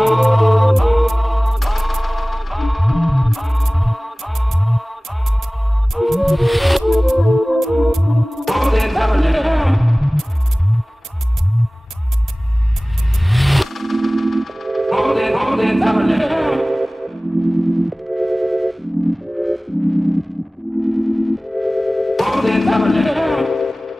Oh. Hold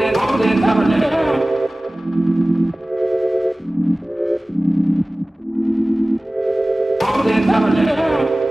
it, hold it, hold it. Tamam.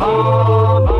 All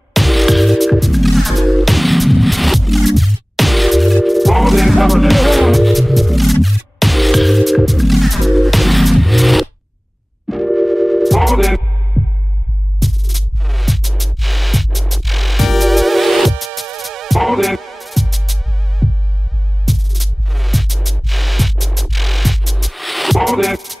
morning.